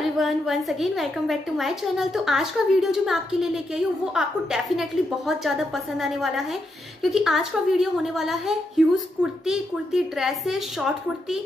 Everyone once again welcome back to my channel तो आज का वीडियो जो मैं आपके लिए लेके आई हूँ, वो आपको डेफिनेटली बहुत ज़्यादा पसंद आने वाला है, क्योंकि आज का वीडियो होने वाला है huge kurti kurti dresses short kurti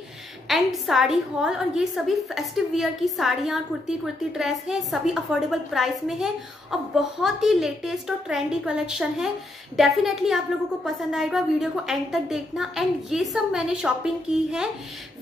and sari haul और ये सभी फेस्टिव वियर की साड़ियाँ, कुर्ती कुर्ती ड्रेस है, सभी अफोर्डेबल प्राइस में है और बहुत ही लेटेस्ट और ट्रेंडी कलेक्शन है। डेफिनेटली आप लोगों को पसंद आएगा वीडियो को एंड तक देखना एंड ये सब मैंने शॉपिंग की है।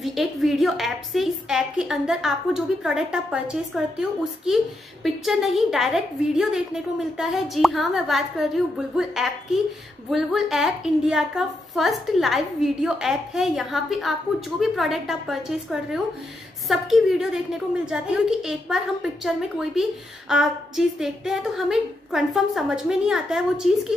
एक वीडियो ऐप से, इस ऐप के अंदर आपको जो भी प्रोडक्ट परचेज करती हो, उसकी पिक्चर नहीं डायरेक्ट वीडियो देखने को मिलता है। जी हाँ मैं बात कर रही हूँ, बुलबुल ऐप की। बुलबुल ऐप इंडिया का फ़र्स्ट लाइव वीडियो ऐप है। यहाँ पे आपको जो भी प्रोडक्ट आप परचेज कर रहे हो सबकी वीडियो देखने को मिल जाती है क्योंकि एक बार हम पिक्चर में कोई भी चीज़ देखते हैं तो हमें कंफर्म समझ में नहीं आता है वो चीज़ की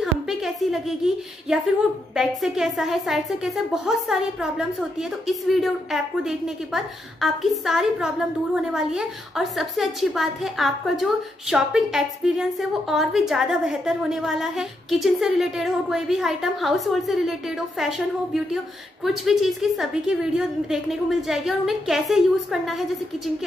हम पे कैसी लगेगी या फिर वो बैक से कैसा है साइड से कैसा है। बहुत सारी प्रॉब्लम्स होती है तो इस वीडियो ऐप को देखने के बाद आपकी सारी प्रॉब्लम दूर होने वाली है। और सबसे अच्छी बात है आपका जो शॉपिंग एक्सपीरियंस है वो और भी ज़्यादा बेहतर होने वाला है। किचन से रिलेटेड हो कोई भी आइटम हाउस होल्ड से रिलेटेड हो फ़ैशन हो ब्यूटी हो कुछ भी चीज़ की सभी की वीडियो देखने को मिल जाएगी और उन्हें कैसे यूज़ करना है, जैसे किचन के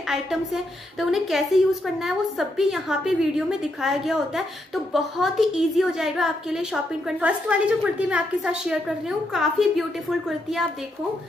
आइटम्स हैं तो उन्हें कैसे यूज़ करना है, वो सब भी यहाँ पे वीडियो में दिखाया गया होता है। तो बहुत ही ईजी हो जाएगा आपके लिए शॉपिंग करना। फ़र्स्ट वाली जो कुर्ती मैं आपके साथ शेयर कर रही हूँ, काफ़ी ब्यूटीफुल कुर्ती है, आप देखो।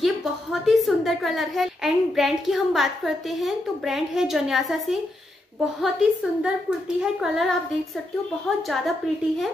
ये बहुत ही सुंदर कलर है। एंड ब्रांड की हम बात करते हैं तो ब्रांड है जन्यासा से। बहुत ही सुंदर कुर्ती है कलर आप देख सकते हो, बहुत ज़्यादा प्रीटी है।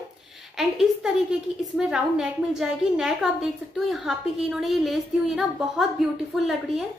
एंड इस तरीके की इसमें राउंड नेक मिल जाएगी। नेक आप देख सकते हो, यहाँ पे की इन्होंने ये लेस दी हुई है ना, बहुत ब्यूटीफुल लग रही है।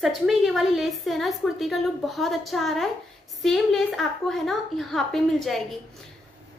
सच में ये वाली लेस से है ना, इस कुर्ती का लुक बहुत अच्छा आ रहा है। सेम लेस आपको है ना, यहाँ पे मिल जाएगी।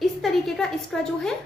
इस तरीके का इसका जो है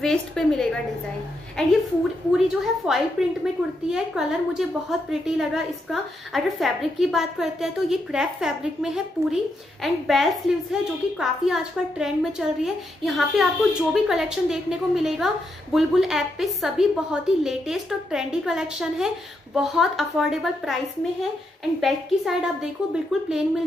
वेस्ट पे मिलेगा डिज़ाइन एंड ये फ़ूड पूरी जो है फॉइल प्रिंट में कुर्ती है। कलर मुझे बहुत प्रिटी लगा इसका। अगर फैब्रिक की बात करते हैं तो ये क्रैप फैब्रिक में है पूरी। एंड बेल स्लीव्स है जो कि काफ़ी आजकल ट्रेंड में चल रही है। यहाँ पे आपको जो भी कलेक्शन देखने को मिलेगा, बुलबुल ऐप पे सभी बहुत ही लेटेस्ट और ट्रेंडी कलेक्शन है। बहुत अफोर्डेबल प्राइस में है। एंड बैक की साइड आप देखो, बिल्कुल प्लेन मिल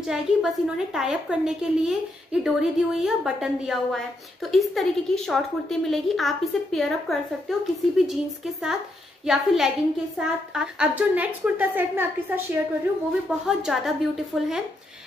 जाएगी। बस इन्होंने टाई अप करने के लिए ये डोरी दी हुई है बटन दिया हुआ है। तो इस तरीके की शॉर्ट कुर्ती मिलेगी। आप इसे पेयर अप कर सकते हो। किसी भी जीन्स के साथ या फिर लेगिंग के साथ। अब जो नेक्स्ट कुर्ता सेट मैं आपके साथ शेयर कर रही हूँ, वो भी बहुत ज़्यादा ब्यूटीफुल है।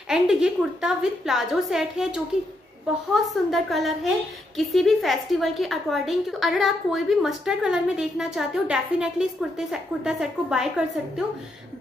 एंड ये कुर्ता विथ प्लाजो सेट है, जो कि बहुत सुंदर कलर है। किसी भी फेस्टिवल के अकॉर्डिंग अगर आप कोई भी मस्टर्ड कलर में देखना चाहते हो डेफिनेटली इस कुर्ते सेट कुर्ता सेट को बाय कर सकते हो।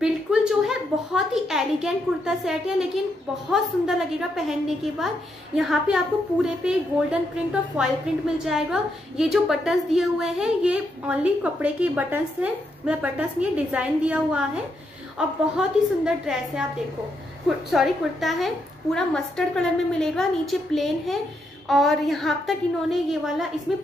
बिल्कुल जो है, बहुत ही एलिगेंट कुर्ता सेट है, लेकिन बहुत सुंदर लगेगा पहनने के बाद। यहाँ पे आपको पूरे पे गोल्डन प्रिंट और फॉयल प्रिंट मिल जाएगा। ये जो बटन्स दिए हुए हैं, ये ओनली कपड़े के बटन्स हैं। मतलब बटन्स में डिज़ाइन दिया हुआ है। और बहुत ही सुंदर ड्रेस है, आप देखो। सॉरी कुर्ता है, पूरा मस्टर्ड कलर में मिलेगा, नीचे प्लेन है, और यहाँ तक इन्होंने ये वाला इसमें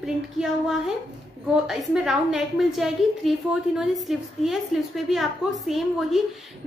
प्रिंट किया हुआ है गो इसमें राउंड नेक मिल जाएगी थ्री फोर्थ इन्होंने स्लीव्स दी है स्लीव्स पे भी आपको सेम वही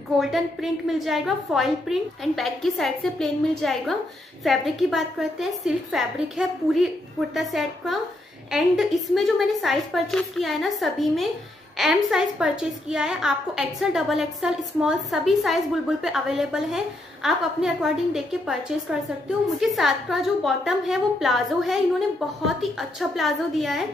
गोल्डन प्रिंट मिल जाएगा फॉइल प्रिंट एंड बैक की साइड से प्लेन मिल जाएगा। फैब्रिक की बात करते हैं सिल्क फैब्रिक है, पूरी कुर्ता सेट का एंड इसमें जो मैंने साइज़ परचेज किया है ना, सभी में एम साइज़ परचेज किया है। आपको एक्सल डबल एक्सल स्मॉल सभी साइज़ बुलबुल पे अवेलेबल है। आप अपने अकॉर्डिंग देख के परचेज कर सकते हो। मुझे साथ का जो बॉटम है, वो प्लाजो है। इन्होंने बहुत ही अच्छा प्लाजो दिया है।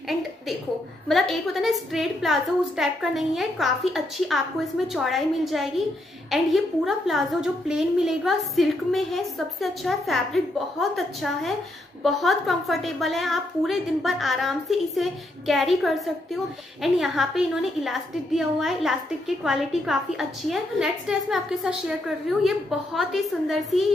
एंड देखो मतलब एक होता है ना स्ट्रेट प्लाजो उस टाइप का नहीं है, काफ़ी अच्छी आपको इसमें चौड़ाई मिल जाएगी। एंड ये पूरा प्लाजो जो प्लेन मिलेगा सिल्क में है, सबसे अच्छा है फैब्रिक बहुत अच्छा है, बहुत कंफर्टेबल है, आप पूरे दिन भर आराम से इसे कैरी कर सकते हो। एंड यहाँ पे इन्होंने इलास्टिक दिया हुआ है इलास्टिक की क्वालिटी काफ़ी अच्छी है। नेक्स्ट ड्रेस मैं आपके साथ शेयर कर रही हूँ, ये बहुत ही सुंदर सी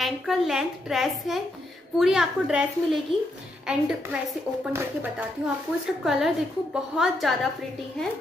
एंकल लेंथ ड्रेस है। पूरी आपको ड्रेस मिलेगी। एंड मैं इसे ओपन करके बताती हूँ। आपको इसका कलर देखो, बहुत ज़्यादा प्रिटी है।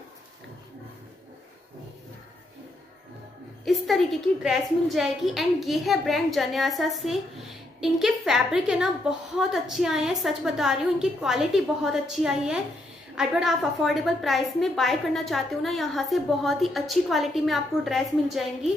इस तरीके की ड्रेस मिल जाएगी। एंड ये है ब्रांड जन्यासा से। इनके फैब्रिक है ना, बहुत अच्छे आए हैं। सच बता रही हूँ, इनकी क्वालिटी बहुत अच्छी आई है। अगर आप अफोर्डेबल प्राइस में बाय करना चाहते हो ना, यहाँ से बहुत ही अच्छी क्वालिटी में आपको ड्रेस मिल जाएँगी।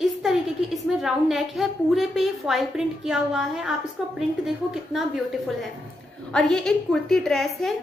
इस तरीके की इसमें राउंड नेक है, पूरे पे ये फॉइल प्रिंट किया हुआ है। आप इसका प्रिंट देखो कितना ब्यूटीफुल है। और ये एक कुर्ती ड्रेस है।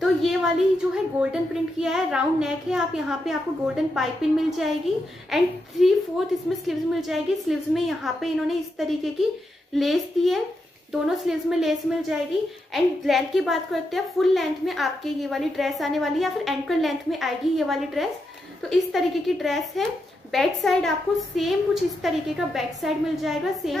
तो ये वाली जो है गोल्डन प्रिंट किया है। राउंड नेक है। आप यहाँ पे आपको गोल्डन पाइपिंग मिल जाएगी। एंड थ्री फोर्थ इसमें स्लीव्स मिल जाएगी। स्लीव्स में यहाँ पे इन्होंने इस तरीके की लेस दी है। दोनों स्लीव्स में लेस मिल जाएगी। एंड लेंथ की बात करते हैं फुल लेंथ में आपके ये वाली ड्रेस आने वाली है या फिर एंकल लेंथ में आएगी ये वाली ड्रेस तो इस तरीके की ड्रेस है। बैक साइड आपको सेम कुछ इस तरीके का बैक साइड मिल जाएगा सेम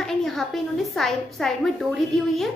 एंड यहाँ पे इन्होंने साइड साइड में डोरी दी हुई है।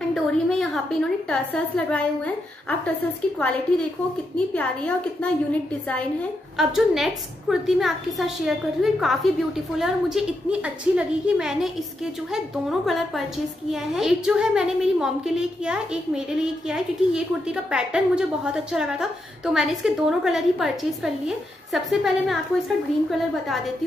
डोरी में यहाँ पे इन्होंने टसल्स लगाए हुए हैं। आप टसल्स की क्वालिटी देखो, कितनी प्यारी है और कितना यूनिक डिज़ाइन है। अब जो नेक्स्ट कुर्ती मैं आपके साथ शेयर कर रही हूँ काफ़ी ब्यूटीफुल है और मुझे इतनी अच्छी लगी कि मैंने इसके जो है दोनों कलर परचेज किया है। एक जो है मैंने मेरी मॉम के लिए किया है, एक मेरे लिए किया है, क्योंकि ये कुर्ती का पैटर्न मुझे बहुत अच्छा लगा था। तो मैंने इसके दोनों कलर ही परचेज कर लिए। सबसे पहले मैं आपको इसका ग्रीन कलर बता देती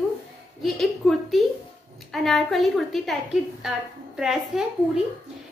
हूँ। ये एक कुर्ती अनारकली कुर्ती टाइप की ड्रेस है पूरी।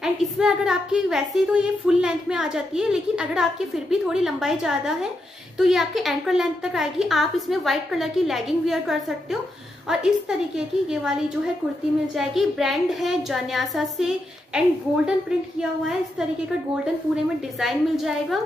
एंड इसमें अगर आपकी, वैसे तो ये फुल लेंथ में आ जाती है, लेकिन अगर आपकी फिर भी थोड़ी लंबाई ज़्यादा है तो ये आपके एंकल लेंथ तक आएगी। आप इसमें व्हाइट कलर की लेगिंग वेयर कर सकते हो। और इस तरीके की ये वाली जो है कुर्ती मिल जाएगी। ब्रांड है जन्यासा से एंड गोल्डन प्रिंट किया हुआ है। इस तरीके का गोल्डन पूरे में डिज़ाइन मिल जाएगा।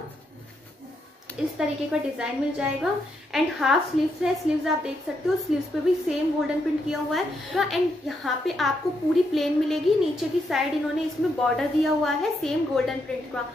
इस तरीके का डिज़ाइन मिल जाएगा। एंड हाफ़ स्लीव्स है स्लीव्स आप देख सकते हो स्लीव्स पे भी सेम गोल्डन प्रिंट किया हुआ है। एंड यहाँ पे आपको पूरी प्लेन मिलेगी, नीचे की साइड इन्होंने इसमें बॉर्डर दिया हुआ है सेम गोल्डन प्रिंट का।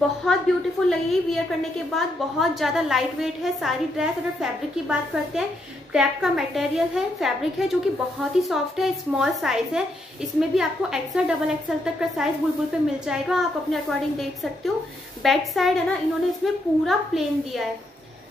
बहुत ब्यूटीफुल लगेगी वियर करने के बाद। बहुत ज़्यादा लाइट वेट है। सारी ड्रेस अगर फैब्रिक की बात करते हैं क्रैप का मटेरियल है फैब्रिक है, जो कि बहुत ही सॉफ्ट है स्मॉल साइज़ है। इसमें भी आपको एक्सल डबल एक्सल तक का साइज़ बुलबुल पे मिल जाएगा। आप अपने अकॉर्डिंग देख सकते हो। बैक साइड है ना, इन्होंने इसमें पूरा प्लेन दिया है।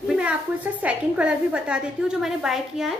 मैं आपको इसका सेकेंड कलर भी बता देती हूँ, जो मैंने बाय किया है।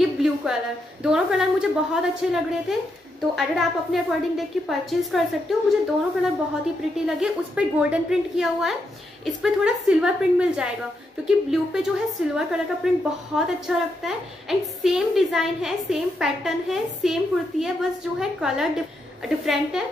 ये ब्लू कलर दोनों कलर मुझे बहुत अच्छे लग रहे थे। तो अगर आप अपने अकॉर्डिंग देख के परचेज कर सकते हो, मुझे दोनों कलर बहुत ही प्रिटी लगे। उस पर गोल्डन प्रिंट किया हुआ है। इस पर थोड़ा सिल्वर प्रिंट मिल जाएगा, क्योंकि ब्लू पे जो है सिल्वर कलर का प्रिंट बहुत अच्छा लगता है। एंड सेम डिज़ाइन है सेम पैटर्न है सेम कुर्ती है, बस जो है कलर डिफरेंट है।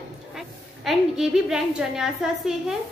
एंड ये भी ब्रांड जन्यासा से है।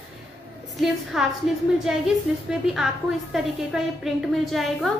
स्लीव्स हाफ़ स्लीव्स मिल जाएगी। स्लीव्स पे भी आपको इस तरीके का ये प्रिंट मिल जाएगा।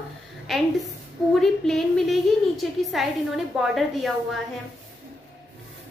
एंड पूरी प्लेन मिलेगी। नीचे की साइड इन्होंने बॉर्डर दिया हुआ है।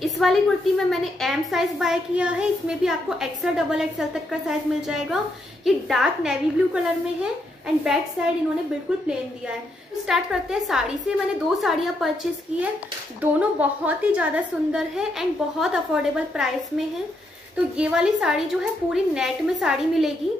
इस वाली कुर्ती में मैंने एम साइज़ बाय किया है, इसमें भी आपको एक्सल डबल एक्सल तक का साइज़ मिल जाएगा। ये डार्क नेवी ब्लू कलर में है एंड बैक साइड इन्होंने बिल्कुल प्लेन दिया है। स्टार्ट करते हैं साड़ी से। मैंने दो साड़ियाँ परचेज की है। दोनों बहुत ही ज़्यादा सुंदर है एंड बहुत अफोर्डेबल प्राइस में है। तो ये वाली साड़ी जो है पूरी नेट में साड़ी मिलेगी।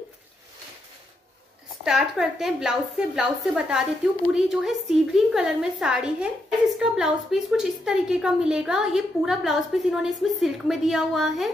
स्टार्ट करते हैं ब्लाउज से ब्लाउज से बता देती हूँ। पूरी जो है सी ग्रीन कलर में साड़ी है। इसका ब्लाउज पीस कुछ इस तरीके का मिलेगा। ये पूरा ब्लाउज पीस इन्होंने इसमें सिल्क में दिया हुआ है।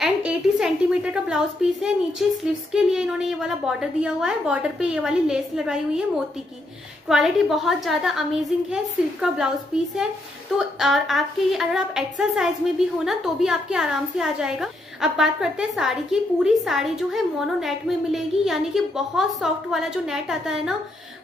एंड 80 सेंटीमीटर का ब्लाउज पीस है। नीचे स्लीव्स के लिए इन्होंने ये वाला बॉर्डर दिया हुआ है। बॉर्डर पे ये वाली लेस लगाई हुई है मोती की। क्वालिटी बहुत ज़्यादा अमेजिंग है। सिल्क का ब्लाउज पीस है। तो आपके ये अगर आप एक्सल साइज़ में भी हो ना तो भी आपके आराम से आ जाएगा। अब बात करते हैं साड़ी की। पूरी साड़ी जो है मोनो नेट में मिलेगी। यानी कि बहुत सॉफ्ट वाला जो नेट आता है ना,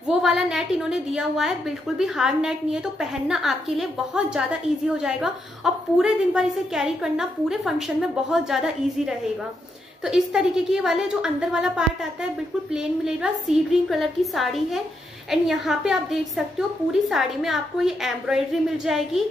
वो वाला नेट इन्होंने दिया हुआ है। बिल्कुल भी हार्ड नेट नहीं है तो पहनना आपके लिए बहुत ज़्यादा इजी हो जाएगा। और पूरे दिन भर इसे कैरी करना, पूरे फ़ंक्शन में बहुत ज़्यादा ईजी रहेगा। तो इस तरीके की वाले जो अंदर वाला पार्ट आता है, बिल्कुल प्लेन मिलेगा। सी ग्रीन कलर की साड़ी है। एंड यहाँ पे आप देख सकते हो, पूरी साड़ी में आपको ये एम्ब्रॉयडरी मिल जाएगी।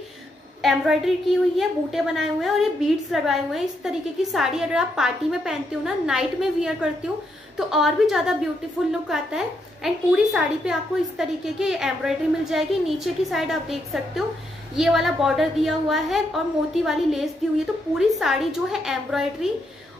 एम्ब्रॉयडरी की हुई है, बूटे बनाए हुए हैं और ये बीड्स लगाए हुए हैं। इस तरीके की साड़ी अगर आप पार्टी में पहनते हो ना नाइट में वियर करते हो तो और भी ज़्यादा ब्यूटीफुल लुक आता है। एंड पूरी साड़ी पे आपको इस तरीके की एम्ब्रॉयडरी मिल जाएगी। नीचे की साइड आप देख सकते हो ये वाला बॉर्डर दिया हुआ है और मोती वाली लेस दी हुई है। तो पूरी साड़ी जो है एम्ब्रॉयडरी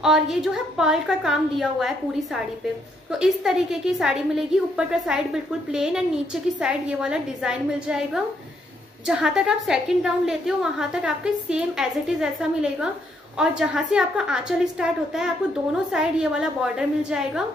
और ये जो है पर्ल का काम दिया हुआ है पूरी साड़ी पे। तो इस तरीके की साड़ी मिलेगी। ऊपर का साइड बिल्कुल प्लेन एंड नीचे की साइड ये वाला डिज़ाइन मिल जाएगा। जहाँ तक आप सेकंड राउंड लेते हो, वहाँ तक आपके सेम एज इट इज़ ऐसा मिलेगा। और जहाँ से आपका आंचल स्टार्ट होता है, आपको दोनों साइड ये वाला बॉर्डर मिल जाएगा।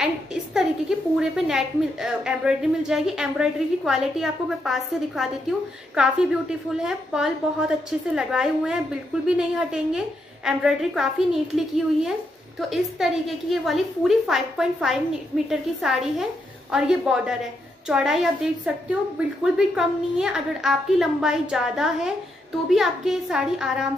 एंड इस तरीके की पूरे पे नेट मिल एम्ब्रॉयडरी मिल जाएगी। एम्ब्रॉयडरी की क्वालिटी आपको मैं पास से दिखा देती हूँ। काफ़ी ब्यूटीफुल है। पर्ल बहुत अच्छे से लगाए हुए हैं। बिल्कुल भी नहीं हटेंगे। एम्ब्रॉयडरी काफ़ी नीटली की हुई है। तो इस तरीके की ये वाली पूरी 5.5 मीटर की साड़ी है और ये बॉर्डर है। चौड़ाई आप देख सकते हो। बिल्कुल भी कम नहीं है। अगर आपकी लंबाई ज़्यादा है तो भी आपके ये साड़ी आराम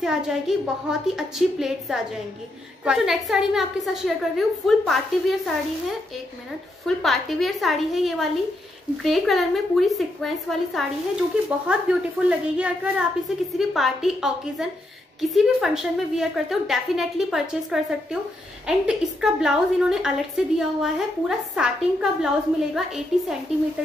से आ जाएगी बहुत ही अच्छी प्लेट्स आ जाएँगी। तो जो नेक्स्ट साड़ी मैं आपके साथ शेयर कर रही हूँ। फुल पार्टी वेयर साड़ी है एक minute full party wear sari है ये वाली। ग्रे कलर में पूरी सिक्वेंस वाली साड़ी है जो कि बहुत ब्यूटीफुल लगेगी। अगर आप इसे किसी भी पार्टी ओकेजन किसी भी फ़ंक्शन में वियर करते हो डेफिनेटली परचेज कर सकते हो। एंड इसका ब्लाउज इन्होंने अलग से दिया हुआ है। पूरा साटिंग का ब्लाउज मिलेगा 80 सेंटीमीटर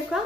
का।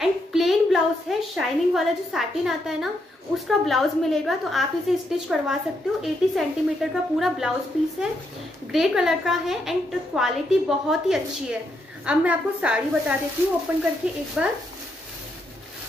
एंड प्लेन ब्लाउज है शाइनिंग वाला जो साटिन आता है ना, उसका ब्लाउज मिलेगा तो आप इसे स्टिच करवा सकते हो। 80 सेंटीमीटर का पूरा ब्लाउज पीस है ग्रे कलर का है एंड क्वालिटी बहुत ही अच्छी है। अब मैं आपको साड़ी बता देती हूँ ओपन करके एक बार।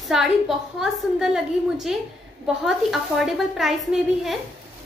साड़ी बहुत सुंदर लगी मुझे, बहुत ही अफोर्डेबल प्राइस में भी है।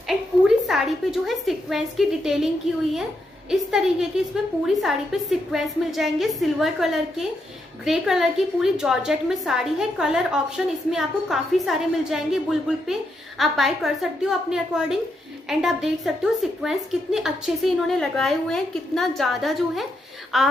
एंड पूरी साड़ी पे जो है सिक्वेंस की डिटेलिंग की हुई है। इस तरीके की इसमें पूरी साड़ी पे सिक्वेंस मिल जाएँगे। सिल्वर कलर के ग्रे कलर की पूरी जॉर्जेट में साड़ी है। कलर ऑप्शन इसमें आपको काफ़ी सारे मिल जाएँगे बुलबुल पे। आप बाय कर सकते हो अपने अकॉर्डिंग एंड आप देख सकते हो सिक्वेंस कितने अच्छे से इन्होंने लगाए हुए हैं, कितना ज़्यादा जो है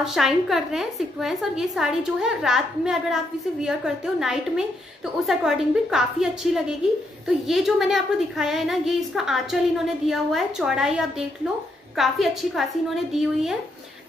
शाइन कर रहे हैं सिक्वेंस और ये साड़ी जो है रात में अगर आप इसे वियर करते हो नाइट में तो उस अकॉर्डिंग भी काफ़ी अच्छी लगेगी। तो ये जो मैंने आपको दिखाया है ना, ये इसका आंचल इन्होंने दिया हुआ है। चौड़ाई आप देख लो काफ़ी अच्छी खासी इन्होंने दी हुई है।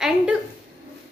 एंड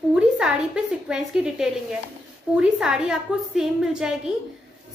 पूरी साड़ी पे सिक्वेंस की डिटेलिंग है। पूरी साड़ी आपको सेम मिल जाएगी।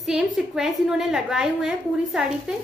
सेम सिक्वेंस इन्होंने लगाए हुए हैं पूरी साड़ी पे,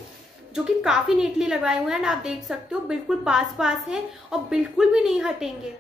जो कि काफ़ी नीटली लगाए हुए हैं। आप देख सकते हो, बिल्कुल पास पास है और बिल्कुल भी नहीं हटेंगे।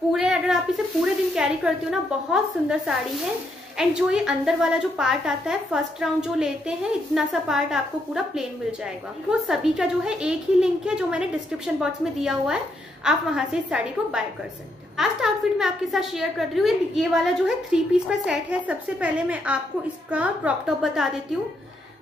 पूरे, अगर आप इसे पूरे दिन कैरी करते हो ना, बहुत सुंदर साड़ी है। एंड जो ये अंदर वाला जो पार्ट आता है फ़र्स्ट राउंड जो लेते हैं, इतना सा पार्ट आपको पूरा प्लेन मिल जाएगा। वो सभी का जो है एक ही लिंक है, जो मैंने डिस्क्रिप्शन बॉक्स में दिया हुआ है। आप वहाँ से इस साड़ी को बाय कर सकते हैं। लास्ट आउटफिट मैं आपके साथ शेयर कर रही हूँ। ये वाला जो है थ्री पीस का सेट है। सबसे पहले मैं आपको इसका क्रॉप टॉप बता देती हूँ।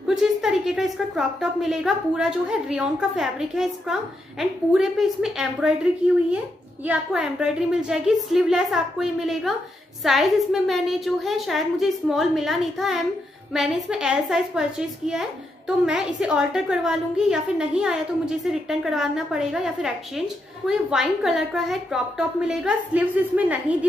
कुछ इस तरीके का इसका क्रॉप टॉप मिलेगा। पूरा जो है रियोन का फैब्रिक है इसका। एंड पूरे पे इसमें एम्ब्रॉयडरी की हुई है। ये आपको एम्ब्रॉयडरी मिल जाएगी स्लीवलेस आपको ये मिलेगा। साइज़ इसमें मैंने जो है, शायद मुझे स्मॉल मिला नहीं था एम मैंने इसमें एल साइज़ परचेज किया है तो मैं इसे ऑल्टर करवा लूँगी या फिर नहीं आया तो मुझे इसे रिटर्न करवाना पड़ेगा या फिर एक्सचेंज कोई वाइन कलर का है क्रॉप टॉप मिलेगा स्लीव्स इसमें नहीं दी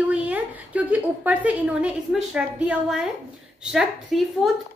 हुई है, क्योंकि ऊपर से इन्होंने इसमें श्रग दिया हुआ है। श्रग थ्री फोर्थ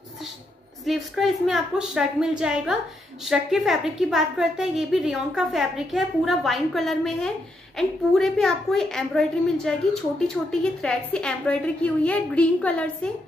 स्लीव्स का इसमें आपको श्रग मिल जाएगा। श्रग के फैब्रिक की बात करते हैं, ये भी रियोन का फैब्रिक है, पूरा वाइन कलर में है। एंड पूरे पे आपको ये एम्ब्रॉयडरी मिल जाएगी। छोटी छोटी ये थ्रेड से एम्ब्रॉयडरी की हुई है ग्रीन कलर से।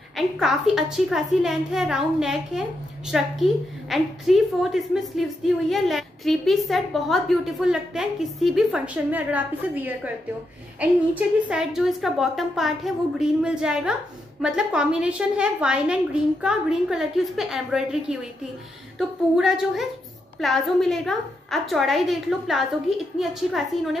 एंड काफ़ी अच्छी खासी लेंथ है राउंड नेक है श्रक की। एंड थ्री फोर्थ इसमें स्लीव्स दी हुई है थ्री पीस सेट बहुत ब्यूटीफुल लगते हैं। किसी भी फ़ंक्शन में अगर आप इसे वियर करते हो। एंड नीचे की साइड जो इसका बॉटम पार्ट है, वो ग्रीन मिल जाएगा। मतलब कॉम्बिनेशन है वाइन एंड ग्रीन का। ग्रीन कलर की उस पर एम्ब्रॉयडरी की हुई थी। तो पूरा जो है प्लाजो मिलेगा। आप चौड़ाई देख लो, प्लाजो की इतनी अच्छी खासी इन्होंने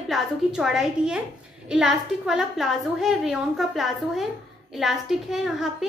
प्लाजो की चौड़ाई दी है। इलास्टिक वाला प्लाजो है रेन का प्लाजो है, इलास्टिक है यहाँ पे।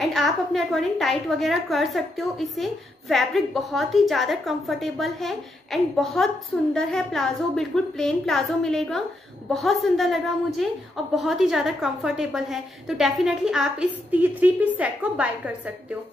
एंड आप अपने अकॉर्डिंग टाइट वगैरह कर सकते हो इसे। फैब्रिक बहुत ही ज़्यादा कंफर्टेबल है एंड बहुत सुंदर है प्लाजो, बिल्कुल प्लेन प्लाजो मिलेगा। बहुत सुंदर लगा मुझे और बहुत ही ज़्यादा कंफर्टेबल है। तो डेफिनेटली आप इस थ्री पीस सेट को बाय कर सकते हो।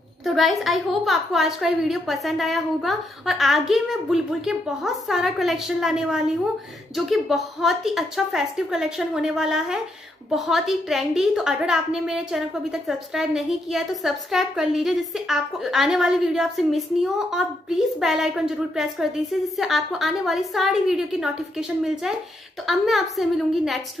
तो गाइज़ आई होप आपको आज का ये वीडियो पसंद आया होगा। और आगे मैं बुलबुल के बहुत सारा कलेक्शन लाने वाली हूँ, जो कि बहुत ही अच्छा फेस्टिव कलेक्शन होने वाला है, बहुत ही ट्रेंडी तो अगर आपने मेरे चैनल को अभी तक सब्सक्राइब नहीं किया है तो सब्सक्राइब कर लीजिए, जिससे आपको आने वाली वीडियो आपसे मिस नहीं हो। और प्लीज़ बेल आइकन ज़रूर प्रेस कर दीजिए, जिससे आपको आने वाली सारी वीडियो की नोटिफिकेशन मिल जाए। तो अब मैं आपसे मिलूँगी नेक्स्ट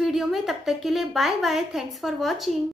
वीडियो में। तब तक के लिए bye bye thanks for watching